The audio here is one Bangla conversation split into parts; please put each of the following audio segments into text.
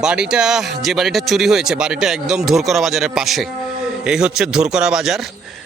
বাড়িটা যে বাড়িটা চুরি হয়েছে বাড়িটা একদম ধুরকরা বাজারের পাশে এই হচ্ছে ধুরকরা বাজার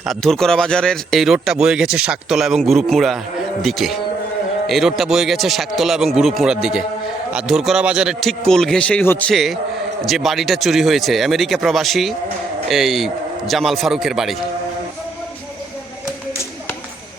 আর ধুরকরা বাজারের এই রোডটা বয়ে গেছে শাকতলা এবং গুরুপমুড়া দিকে এই রোডটা বয়ে গেছে শাকতলা এবং গুরুপমুড়ার দিকে আর ধুরকরা বাজারের ঠিক কোল ঘেঁষেই হচ্ছে যে বাড়িটা চুরি হয়েছে আমেরিকা প্রবাসী এই জামাল ফারুকের বাড়ি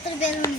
তোর বেলুন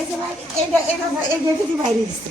এই যে এটা এই গেটে দিয়ে বাইরে দিচ্ছে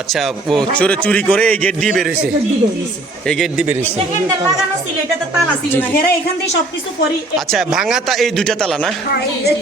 আচ্ছা ও চোরে চুরি করে এই গেট দিয়ে বেরিয়েছে। এই গেট দিয়ে বেরিয়েছে। আচ্ছা ভাঙা তা এই দুইটা তালা না?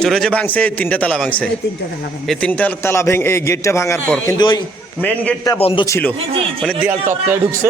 চোরে যে ভাঙছে এই তিনটা তালা ভাঙছে। এই তিনটা লাগানো এই তিনটা তালা ভেঙে এই গেটটা ভাঙার পর কিন্তু ওই মেন গেটটা বন্ধ ছিল। হ্যাঁ, মানে দেয়াল টপকায় ঢুকছে।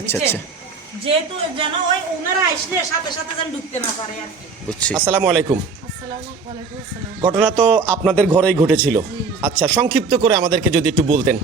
আচ্ছা, বুঝছেন? যেহেতু যেন ওই ওনারা আসলে সাথে সাথে যেন ঢুকতে না পারে আর কি। বুঝছি। আসসালামু আলাইকুম। ঘটনা তো আপনাদের ঘরেই ঘটেছিল। আচ্ছা সংক্ষিপ্ত করে আমাদেরকে যদি একটু বলতেন।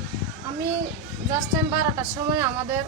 আমি জাস্ট টাইম বারোটার সময় আমাদের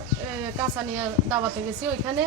কাঁচানিয়া দাওয়াতে গেছি। ওইখানে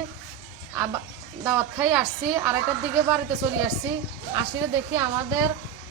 দাওয়াত খাই আসছি। আড়াইটার দিকে বাড়িতে চলে আসছি। আসিরে দেখি আমাদের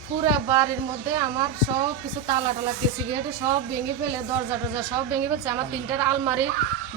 পুরো বাড়ির মধ্যে আমার সব কিছু তালা টালা কেসি গেট সব ভেঙে ফেলে দরজা টরজা সব ভেঙে ফেলছে। আমার তিনটার আলমারি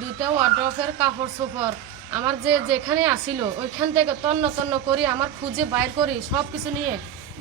দুইটা ওয়ার্ড্রফের কাপড় সোফর আমার যে যেখানে আসিল ওইখান থেকে তন্ন তন্ন করি আমার খুঁজে বাইর করি সব কিছু নিয়ে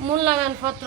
মূল্যায়ন পত্র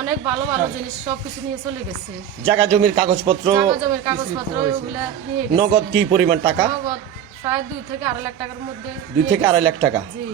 অনেক ভালো ভালো জিনিস সব কিছু নিয়ে চলে গেছে। জায়গা জমির কাগজপত্র জামা জমির কাগজপত্র ওগুলা নিয়ে গেছে। নগদ কি পরিমাণ টাকা? নগদ প্রায় দুই থেকে আড়াই লাখ টাকার মধ্যে দুই থেকে আড়াই লাখ টাকা? জি।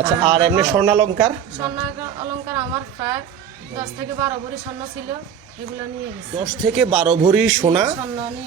আচ্ছা আর এমনি স্বর্ণালঙ্কার? স্বর্ণ অলঙ্কার আমার প্রায় দশ থেকে বারো ভরি স্বর্ণ ছিল। দশ থেকে বারো ভরি সোনা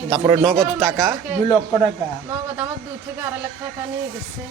তারপরে নগদ টাকা। দুই লক্ষ টাকা। নগদ আমার দুই থেকে আড়াই লাখ টাকা নিয়ে গেছে।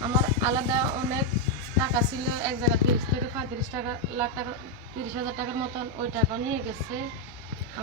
আমার আলাদা অনেক টাকা ছিল এক জায়গা তিরিশ থেকে পঁয়ত্রিশ টাকা লাখ টাকা তিরিশ হাজার টাকার মতন ওই টাকা নিয়ে গেছে।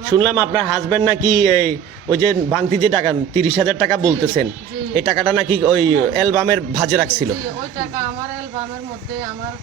শুনলাম আপনার হাজবেন্ড নাকি এই ওই যে ভাঙতি যে টাকা তিরিশ হাজার টাকা বলতেছেন এই টাকাটা নাকি ওই অ্যালবামের ভাজে রাখছিল? ওই টাকা আমার অ্যালবামের মধ্যে আমার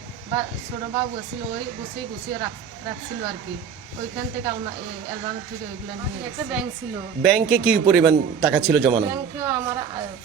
ছোট বাবু ছিল ওই গুছিয়ে গুছিয়ে রাখ- রাখছিল আর কি। ওইখান থেকে অ্যালবামের থেকে ওইগুলো নিয়ে একটা ব্যাংক ছিল। ব্যাংকে কি পরিমাণ টাকা ছিল জমানো? ব্যাংকেও আমার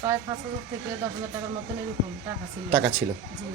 প্রায় পাঁচ হাজার থেকে দশ হাজার টাকার মতন এরকম টাকা ছিল। টাকা ছিল। জি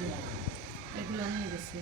এগুলো নিয়ে গেছে।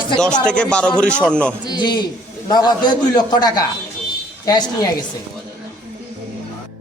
থেকে- দশ থেকে বারো ভরি স্বর্ণ জি নগদে দুই লক্ষ টাকা ক্যাশ নিয়ে গেছে।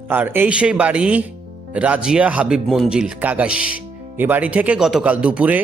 আর এই সেই বাড়ি রাজিয়া হাবিব মঞ্জিল কাগাস এ বাড়ি থেকে গতকাল দুপুরে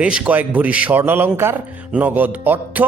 বেশ কয়েক ভরি স্বর্ণালঙ্কার, নগদ অর্থ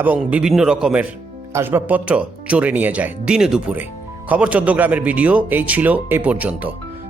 এবং বিভিন্ন রকমের আসবাবপত্র চোরে নিয়ে যায় দিনে দুপুরে। খবর চোদ্দ গ্রামের ভিডিও এই ছিল এই পর্যন্ত।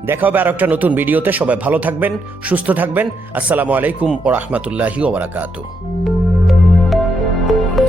দেখা হবে আর একটা নতুন ভিডিওতে সবাই ভালো থাকবেন, সুস্থ থাকবেন। আসসালামু আলাইকুম ও রহমতুল্লাহি ওবরাকাতু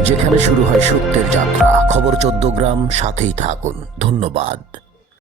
যেখানে শুরু হয় সত্যের যাত্রা, খবর চোদ্দ গ্রাম সাথেই থাকুন। ধন্যবাদ।